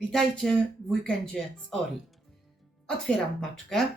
Witajcie w weekendzie z Ori. Otwieram paczkę.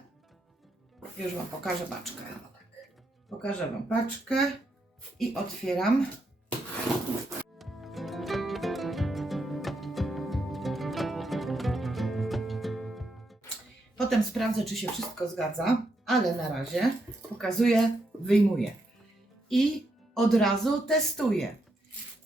Już Wam pokażę paczkę. Pokażę Wam paczkę i otwieram. Potem sprawdzę, czy się wszystko zgadza, ale na razie pokazuję, wyjmuję. I od razu testuję.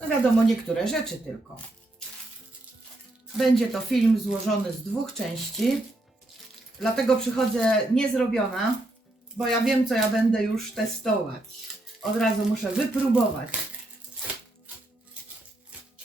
No wiadomo, niektóre rzeczy tylko. Będzie to film złożony z dwóch części. Dlatego przychodzę niezrobiona, bo ja wiem, co ja będę już testować. Od razu muszę wypróbować.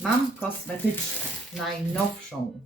Mam kosmetyczkę, najnowszą.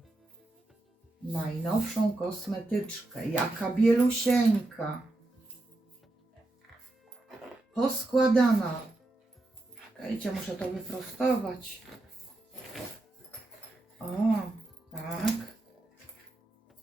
Najnowszą kosmetyczkę. Jaka bielusieńka. Poskładana. Czekajcie, muszę to wyprostować. O, tak.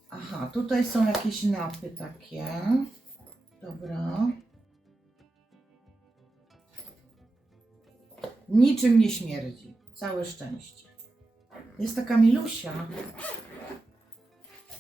Aha, tutaj są jakieś napy takie. Dobra. Niczym nie śmierdzi. Całe szczęście. Jest taka milusia.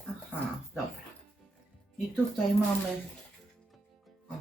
Aha, dobra. I tutaj mamy o,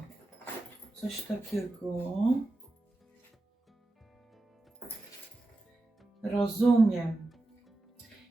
coś takiego. Rozumiem.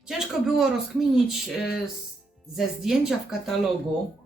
Ciężko było rozkminić z- ze zdjęcia w katalogu.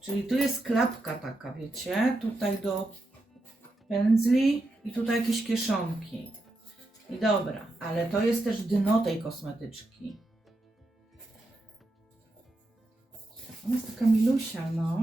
Czyli tu jest klapka taka, wiecie? Tutaj do pędzli i tutaj jakieś kieszonki. I dobra, ale to jest też dno tej kosmetyczki. Ona jest taka milusia, no.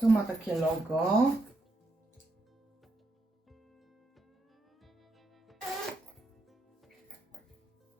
Tu ma takie logo.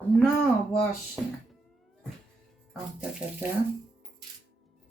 No właśnie. O, te, te, te.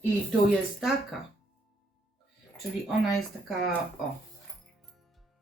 I tu jest taka. Czyli ona jest taka, o,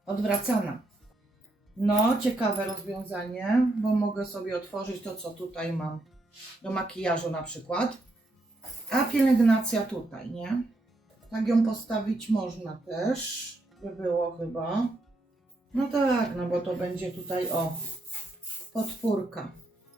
odwracana. No, ciekawe rozwiązanie, bo mogę sobie otworzyć to, co tutaj mam do makijażu na przykład. A pielęgnacja tutaj, nie? Tak ją postawić można też, by było chyba. No tak, no bo to będzie tutaj, o, podpórka.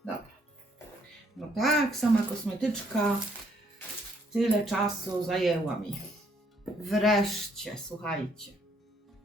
Dobra. No tak, sama kosmetyczka tyle czasu zajęła mi. Wreszcie, słuchajcie.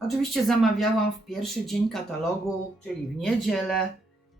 Oczywiście zamawiałam w pierwszy dzień katalogu, czyli w niedzielę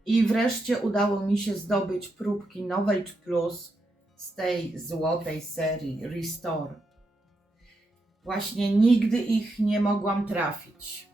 i wreszcie udało mi się zdobyć próbki Novage Plus z tej złotej serii Restore. Właśnie nigdy ich nie mogłam trafić.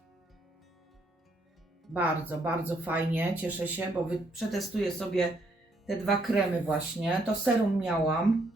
Bardzo, bardzo fajnie, cieszę się, bo przetestuję sobie te dwa kremy właśnie. To serum miałam.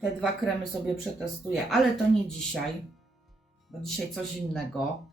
Te dwa kremy sobie przetestuję, ale to nie dzisiaj, bo dzisiaj coś innego.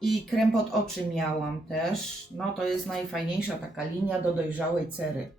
I krem pod oczy miałam też. No to jest najfajniejsza taka linia do dojrzałej cery.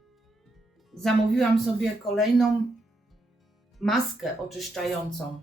Zamówiłam sobie kolejną maskę oczyszczającą.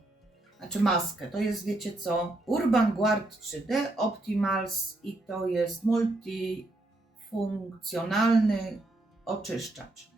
Znaczy maskę, to jest wiecie co? Urban Guard 3D Optimals i to jest multifunkcjonalny oczyszczacz.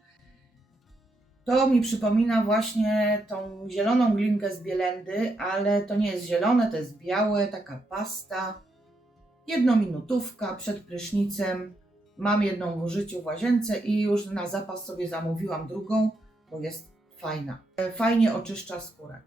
To mi przypomina właśnie tą zieloną glinkę z Bielendy, ale to nie jest zielone, to jest białe, taka pasta. Jednominutówka przed prysznicem. Mam jedną w użyciu w łazience i już na zapas sobie zamówiłam drugą, bo jest fajna. Fajnie oczyszcza skórę.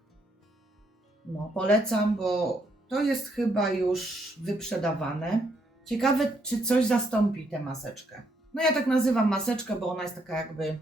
No, polecam, bo to jest chyba już wyprzedawane. Ciekawe, czy coś zastąpi tę maseczkę. No ja tak nazywam maseczkę, bo ona jest taka jakby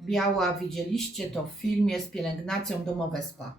biała. Widzieliście to w filmie z pielęgnacją domowe spa.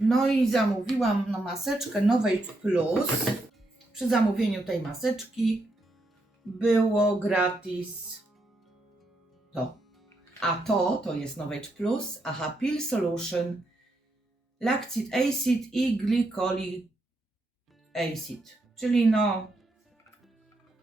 No i zamówiłam no, maseczkę Novage Plus. Przy zamówieniu tej maseczki było gratis to. A to, to jest Novage Plus, aha, Pill Solution, Lactic Acid i Glycolic Acid. Czyli no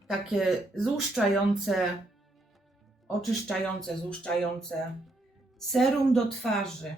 takie złuszczające, oczyszczające, złuszczające serum do twarzy.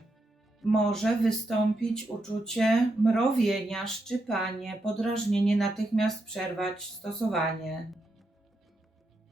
Może wystąpić uczucie mrowienia, szczypanie, podrażnienie, natychmiast przerwać stosowanie.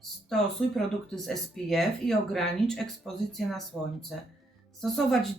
Stosuj produkty z SPF i ogranicz ekspozycję na słońce. Stosować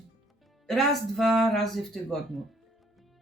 raz, dwa razy w tygodniu.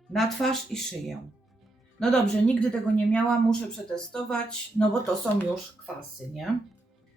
Na twarz i szyję. No dobrze, nigdy tego nie miałam, muszę przetestować, no bo to są już kwasy, nie?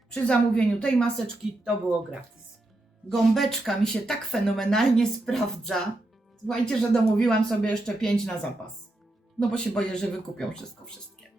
Przy zamówieniu tej maseczki to było gratis. Gąbeczka mi się tak fenomenalnie sprawdza. Słuchajcie, że domówiłam sobie jeszcze pięć na zapas. No bo się boję, że wykupią wszystko, wszystkie.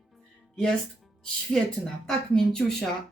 Jest świetna, tak mięciusia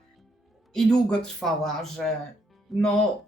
i długo trwała, że no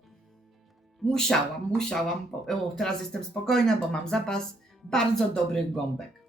musiałam, musiałam. bo- O, teraz jestem spokojna, bo mam zapas bardzo dobrych gąbek.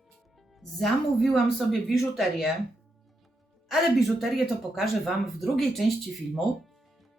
Zamówiłam sobie biżuterię, ale biżuterię to pokażę Wam w drugiej części filmu,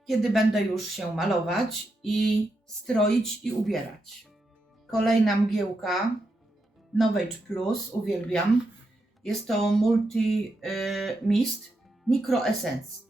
kiedy będę już się malować i stroić i ubierać. Kolejna mgiełka Novage Plus, uwielbiam. Jest to Multi y, Mist Micro Essence.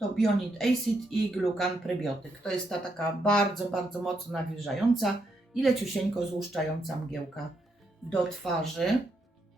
Lactobionid Acid i Glucan Prebiotyk. To jest ta taka bardzo, bardzo mocno nawilżająca i leciusieńko złuszczająca mgiełka do twarzy.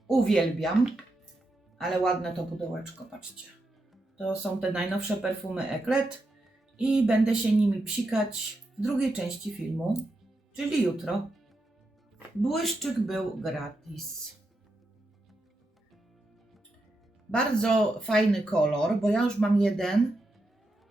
Uwielbiam, ale ładne to pudełeczko, patrzcie. To są te najnowsze perfumy Eclet i będę się nimi psikać w drugiej części filmu, czyli jutro. Błyszczyk był gratis. Bardzo fajny kolor, bo ja już mam jeden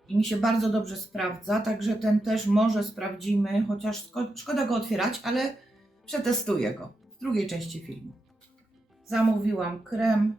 i mi się bardzo dobrze sprawdza, także ten też może sprawdzimy, chociaż szko- szkoda go otwierać, ale przetestuję go w drugiej części filmu. Zamówiłam krem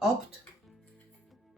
Opt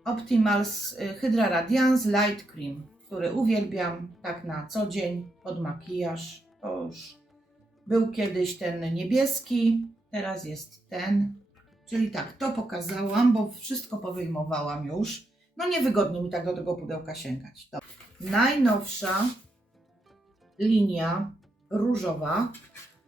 Optimals y, Hydra Radiance Light Cream, który uwielbiam tak na co dzień pod makijaż. To już był kiedyś ten niebieski, teraz jest ten. Czyli tak, to pokazałam, bo wszystko powyjmowałam już. No niewygodnie mi tak do tego pudełka sięgać. To. Najnowsza linia różowa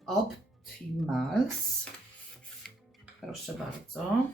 Optimals. Proszę bardzo.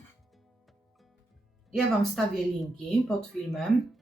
Ja Wam wstawię linki pod filmem.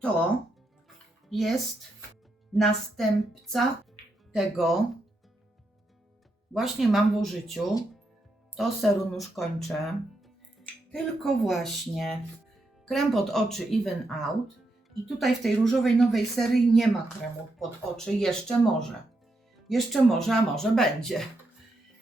To jest następca tego. Właśnie mam w użyciu. To serum już kończę. Tylko właśnie krem pod oczy Even Out. I tutaj w tej różowej nowej serii nie ma kremu pod oczy. Jeszcze może. Jeszcze może, a może będzie.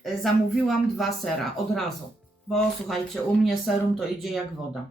E, Zamówiłam dwa sera od razu. Bo słuchajcie, u mnie serum to idzie jak woda.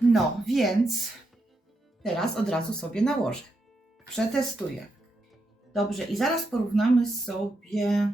No, więc teraz od razu sobie nałożę. Przetestuję. Dobrze, i zaraz porównamy sobie.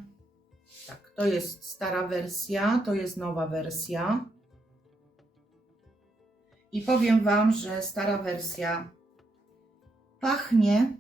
Tak, to jest stara wersja, to jest nowa wersja. I powiem Wam, że stara wersja pachnie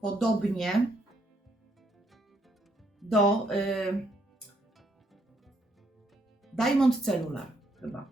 podobnie do y, Diamond Cellular chyba.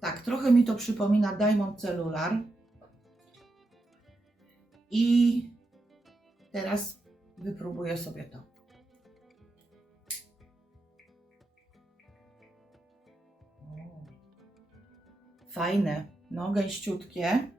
Tak, trochę mi to przypomina Diamond Cellular. I teraz wypróbuję sobie to. Fajne, no gęściutkie.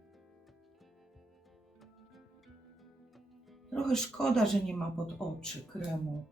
Trochę szkoda, że nie ma pod oczy kremu.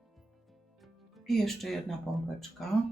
I jeszcze jedna pompeczka.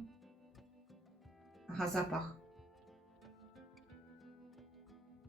Aha, zapach.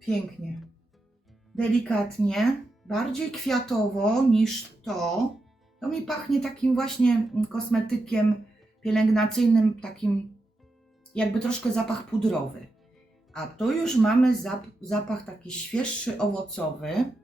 Pięknie. Delikatnie, bardziej kwiatowo niż to. To mi pachnie takim właśnie kosmetykiem pielęgnacyjnym, takim jakby troszkę zapach pudrowy. A tu już mamy zap- zapach taki świeższy, owocowy.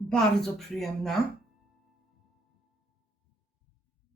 Bardzo przyjemna.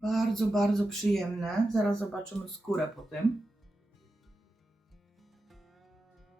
Bardzo, bardzo przyjemne. Zaraz zobaczymy skórę po tym.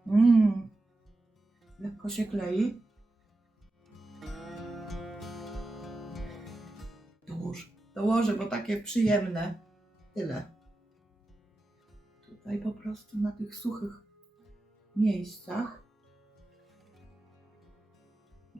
Mmm. Lekko się klei. Dołożę. Dołożę, bo takie przyjemne. Tyle. Tutaj po prostu na tych suchych miejscach.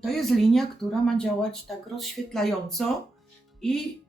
To jest linia, która ma działać tak rozświetlająco i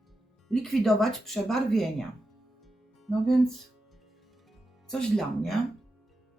likwidować przebarwienia. No więc coś dla mnie.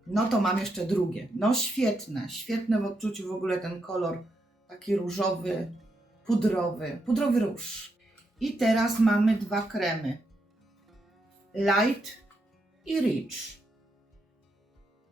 No to mam jeszcze drugie. No świetne, świetne w odczuciu w ogóle ten kolor taki różowy, pudrowy, pudrowy róż. I teraz mamy dwa kremy. Light i Rich.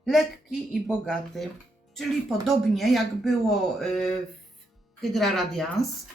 Lekki i bogaty, czyli podobnie jak było y, w Hydra Radiance.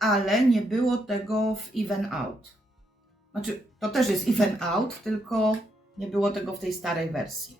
ale nie było tego w Even Out. Znaczy, to też jest Even Out, tylko nie było tego w tej starej wersji.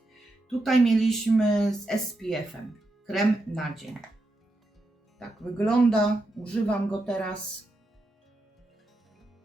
Tutaj mieliśmy z SPF-em krem na dzień. Tak wygląda. Używam go teraz.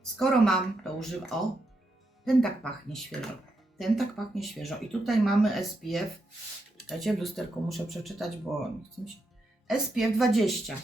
Skoro mam, to używam. O, ten tak pachnie świeżo. Ten tak pachnie świeżo. I tutaj mamy SPF. Czekajcie, w lusterku muszę przeczytać, bo nie chcę mi się. SPF 20.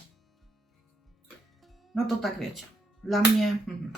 No to tak wiecie. Dla mnie. mhm.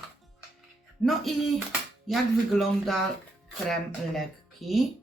No i jak wygląda krem lekki?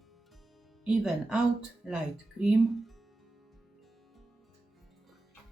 Even Out Light Cream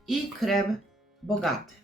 i krem bogaty.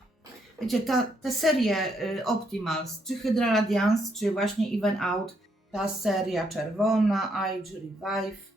Wiecie, ta, te serie y, Optimals, czy Hydra Radiance, czy właśnie Even Out, ta seria czerwona, Age Revive,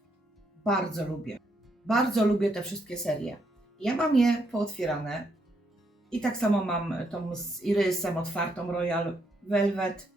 bardzo lubię. Bardzo lubię te wszystkie serie. Ja mam je pootwierane i tak samo mam tą z Irysem otwartą Royal Velvet.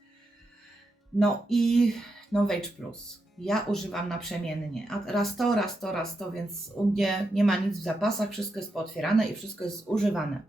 No i Novage Plus. Ja używam naprzemiennie. A raz to, raz to, raz to, więc u mnie nie ma nic w zapasach, wszystko jest pootwierane i wszystko jest zużywane.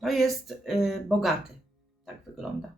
To jest y, bogaty. Tak wygląda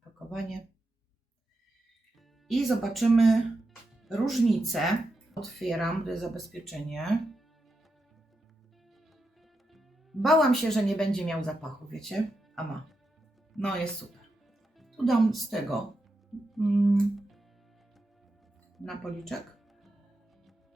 opakowanie. I zobaczymy różnicę. Otwieram, to jest zabezpieczenie. Bałam się, że nie będzie miał zapachu, wiecie? A ma. No jest super. Tu dam z tego mm, na policzek.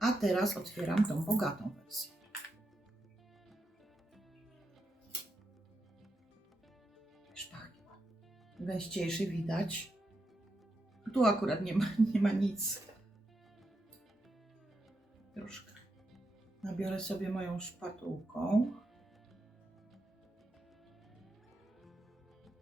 A teraz otwieram tą bogatą wersję. Też pachnie ładnie. Gęściejszy widać. Tu akurat nie ma, nie ma nic. Troszkę. Nabiorę sobie moją szpatułką.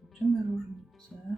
Zobaczymy różnicę.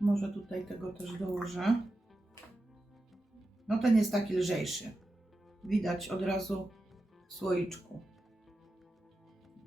Może tutaj tego też dołożę. No ten jest taki lżejszy. Widać od razu w słoiczku.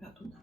Ja tu dam.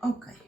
Ok.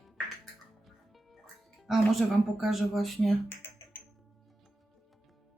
A może Wam pokażę właśnie.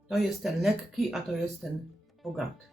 To jest ten lekki, a to jest ten bogaty.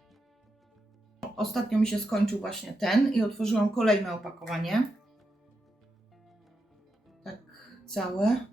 Ostatnio mi się skończył właśnie ten i otworzyłam kolejne opakowanie. Tak całe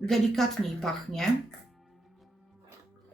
delikatniej pachnie,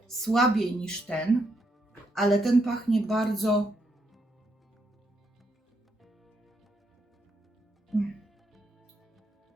słabiej niż ten, ale ten pachnie bardzo.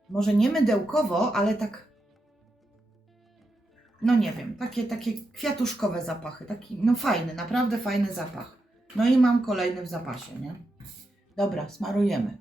Może nie mydełkowo, ale tak. No nie wiem, takie, takie kwiatuszkowe zapachy. Taki, no fajny, naprawdę fajny zapach. No i mam kolejny w zapasie, nie? Dobra, smarujemy.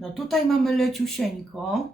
No tutaj mamy leciusieńko.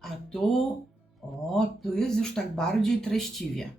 A tu, o, tu jest już tak bardziej treściwie.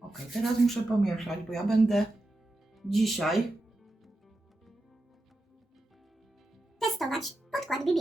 Ok, teraz muszę pomieszać, bo ja będę dzisiaj testować podkład BB.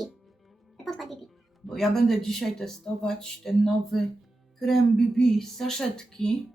Podkład BB. bo ja będę dzisiaj testować ten nowy krem BB z saszetki.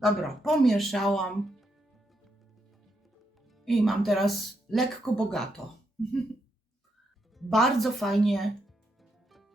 Dobra, pomieszałam. I mam teraz lekko bogato. Bardzo fajnie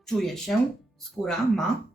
czuje się. Skóra ma.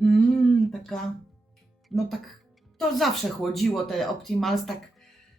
Mmm, taka, no tak, to zawsze chłodziło te Optimals, tak,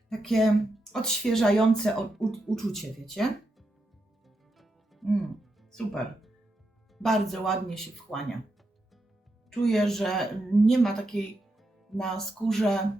takie odświeżające u- uczucie, wiecie? Mm, super. Bardzo ładnie się wchłania. Czuję, że nie ma takiej na skórze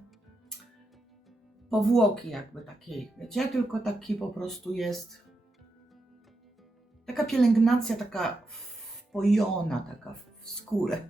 powłoki jakby takiej, wiecie? Tylko taki po prostu jest taka pielęgnacja taka wpojona, taka w skórę.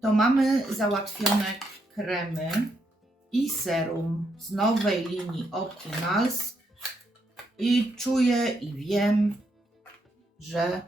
To mamy załatwione kremy i serum z nowej linii Optimals i czuję i wiem, że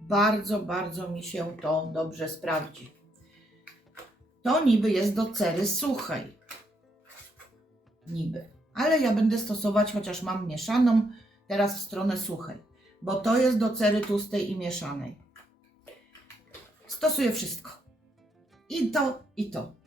bardzo, bardzo mi się to dobrze sprawdzi. To niby jest do cery suchej. Niby. Ale ja będę stosować, chociaż mam mieszaną, teraz w stronę suchej. Bo to jest do cery tłustej i mieszanej. Stosuję wszystko. I to, i to.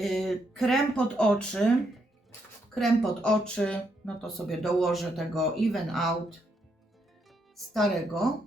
Yy, krem pod oczy. Krem pod oczy. No to sobie dołożę tego Even Out starego.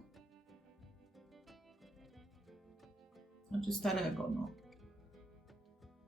Znaczy starego, no.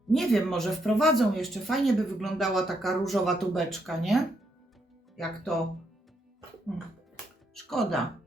Nie wiem, może wprowadzą jeszcze. Fajnie by wyglądała taka różowa tubeczka, nie? Jak to. Hmm. Szkoda.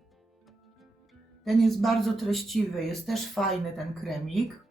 Ten jest bardzo treściwy. Jest też fajny ten kremik.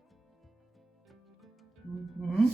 Mhm.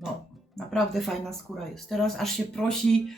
No, naprawdę fajna skóra jest. Teraz aż się prosi,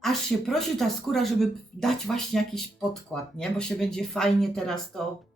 aż się prosi ta skóra, żeby dać właśnie jakiś podkład, nie? Bo się będzie fajnie teraz to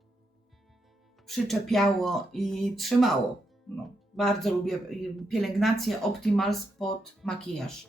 przyczepiało i trzymało. No, bardzo lubię y, pielęgnację Optimal Spot makijaż.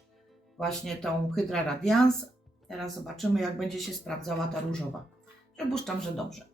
Właśnie tą Hydra Radiance. Teraz zobaczymy, jak będzie się sprawdzała ta różowa. Przypuszczam, że dobrze.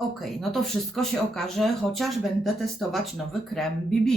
Ok, no to wszystko się okaże, chociaż będę testować nowy krem BB.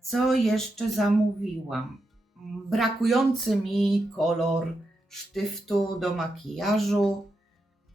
Co jeszcze zamówiłam? Mm, Brakujący mi kolor sztyftu do makijażu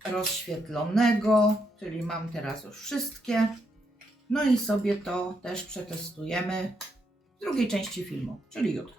rozświetlonego, czyli mam teraz już wszystkie. No i sobie to też przetestujemy w drugiej części filmu, czyli jutro.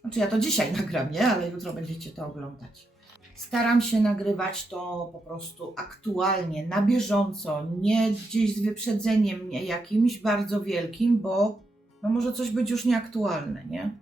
Znaczy ja to dzisiaj nagram, nie? Ale jutro będziecie to oglądać. Staram się nagrywać to po prostu aktualnie, na bieżąco, nie gdzieś z wyprzedzeniem nie jakimś bardzo wielkim, bo no może coś być już nieaktualne, nie?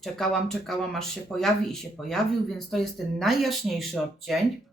Czekałam, czekałam, aż się pojawi i się pojawił, więc to jest ten najjaśniejszy odcień.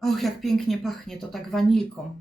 Och, jak pięknie pachnie to tak wanilką.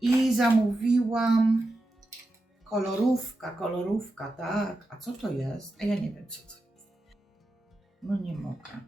I zamówiłam kolorówka, kolorówka, tak. A co to jest? A ja nie wiem, co to jest. No nie mogę.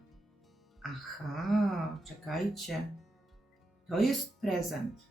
Aha, czekajcie. To jest prezent.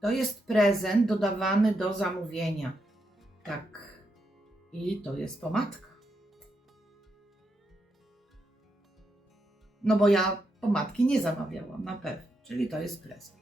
To jest prezent dodawany do zamówienia. Tak. I to jest pomadka. No bo ja pomadki nie zamawiałam, na pewno. Czyli to jest prezent.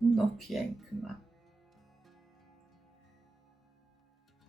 No piękna.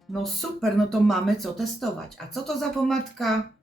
No super, no to mamy co testować. A co to za pomadka?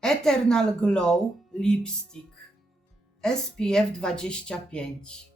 Eternal Glow Lipstick SPF 25.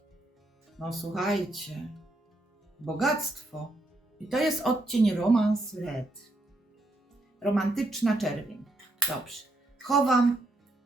No słuchajcie, bogactwo. I to jest odcień Romance Red. Romantyczna czerwień. Dobrze. Chowam,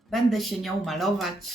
będę się nią malować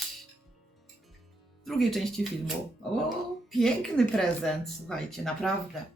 w drugiej części filmu. O, piękny prezent, słuchajcie, naprawdę.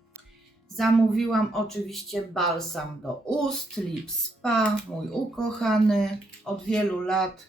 Zamówiłam oczywiście balsam do ust, Lip Spa, mój ukochany, od wielu lat,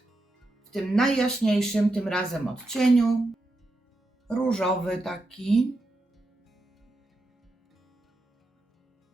w tym najjaśniejszym, tym razem odcieniu. Różowy taki.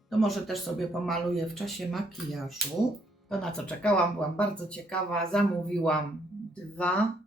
To może też sobie pomaluję w czasie makijażu. To na co czekałam, byłam bardzo ciekawa. Zamówiłam dwa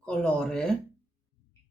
kolory.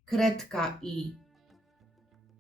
Kredka i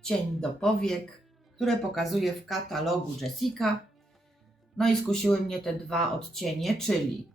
cień do powiek, które pokazuję w katalogu Jessica. No i skusiły mnie te dwa odcienie, czyli.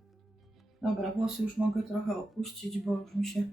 Dobra, włosy już mogę trochę opuścić, bo już mi się.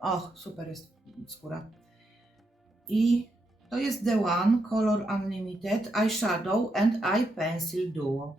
Och, super jest skóra. I to jest The One Color Unlimited Eyeshadow and Eye Pencil Duo.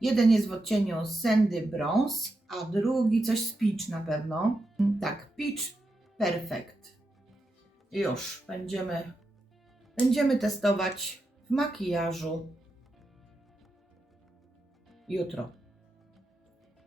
Jeden jest w odcieniu Sandy Bronze, a drugi coś z Peach na pewno. Tak, Peach Perfect. Już będziemy, będziemy testować w makijażu jutro.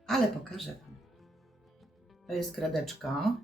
Ale pokażę Wam. To jest kredeczka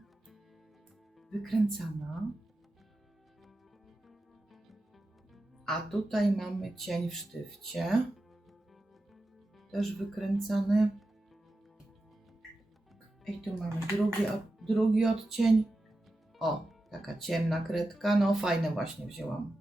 wykręcana. A tutaj mamy cień w sztywcie. Też wykręcany. I tu mamy drugi, drugi odcień. O, taka ciemna kredka. No, fajne właśnie wzięłam.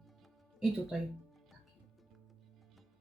I tutaj taki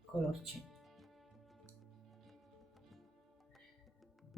kolor cień.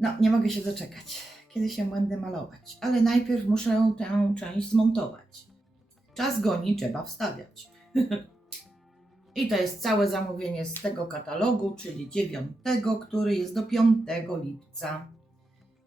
No, nie mogę się doczekać, kiedy się będę malować. Ale najpierw muszę tę część zmontować. Czas goni, trzeba wstawiać. I to jest całe zamówienie z tego katalogu, czyli 9, który jest do 5 lipca.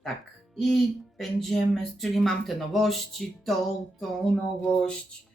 Tak, i będziemy, czyli mam te nowości, tą, tą nowość.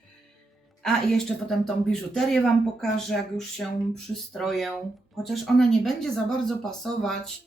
A jeszcze potem tą biżuterię Wam pokażę, jak już się przystroję. Chociaż ona nie będzie za bardzo pasować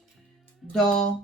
do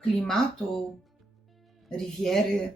klimatu Riviery,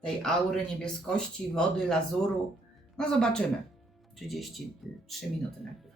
tej aury niebieskości, wody, lazuru. No zobaczymy. 33 minuty najpierw.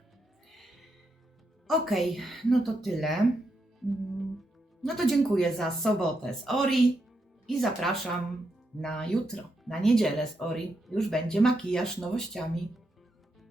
Okej, no to tyle. No to dziękuję za sobotę z Ori i zapraszam na jutro, na niedzielę z Ori. Już będzie makijaż nowościami.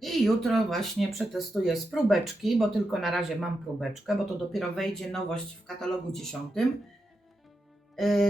I jutro właśnie przetestuję z próbeczki, bo tylko na razie mam próbeczkę, bo to dopiero wejdzie nowość w katalogu 10. Yy,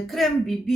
Krem BB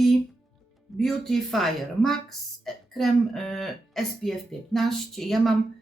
Beautifier Max, e, krem yy, SPF 15. Ja mam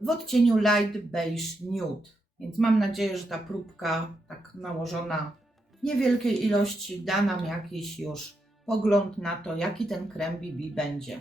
w odcieniu Light Beige Nude, więc mam nadzieję, że ta próbka tak nałożona niewielkiej ilości da nam jakiś już pogląd na to, jaki ten krem BB będzie.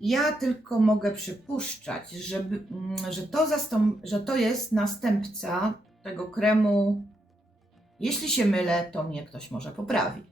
Ja tylko mogę przypuszczać, żeby, mm, że, to że to jest następca tego kremu. Jeśli się mylę, to mnie ktoś może poprawi.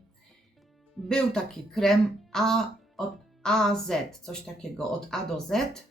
Był taki krem A od AZ, coś takiego od A do Z,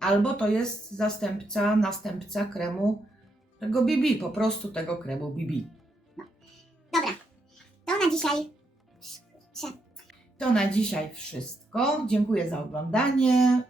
albo to jest zastępca, następca kremu tego BB, po prostu tego kremu BB. Dzisiaj. To na dzisiaj wszystko. Dziękuję za oglądanie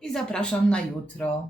i zapraszam na jutro.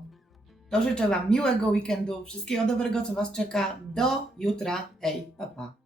To życzę Wam miłego weekendu, wszystkiego dobrego, co Was czeka. Do jutra. Hej, papa. Pa.